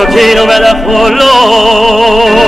Elohim melech olam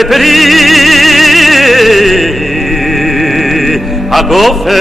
Repri הגופן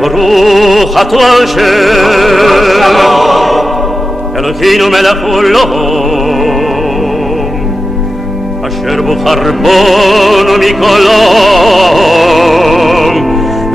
ברוך אתה השם אלוקינו מלך עולם אשר בוחר בנו מכל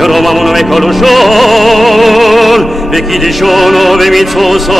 Romamon ve koluşon Ve gidişon o ve mitsoson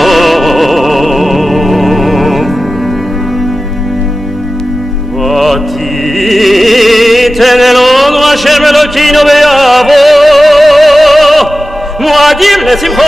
Vatiten elon o asher melokino ve yavo Muadim le simcho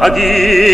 Adim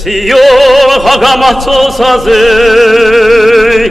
Signor hagamatsu sazei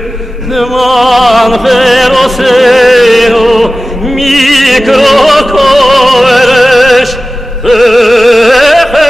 Neman veroseo Mikro koeresh Efer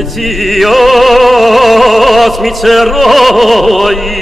Etios mitzeroi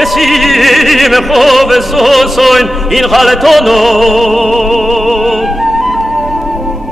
מצרועים שמחו וסוסוין אין חלטונו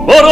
ברוך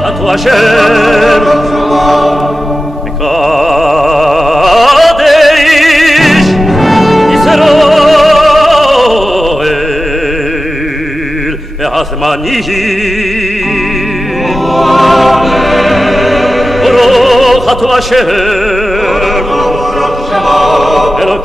אתה השם מקדש ישראל והזמנים ברוך אתה השם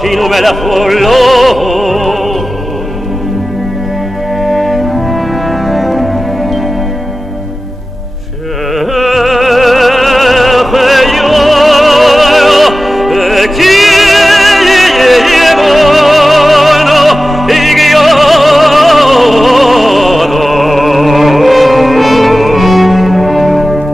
qui nous met la foule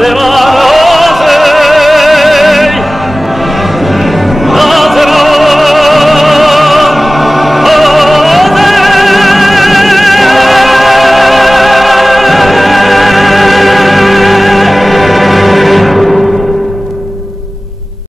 se va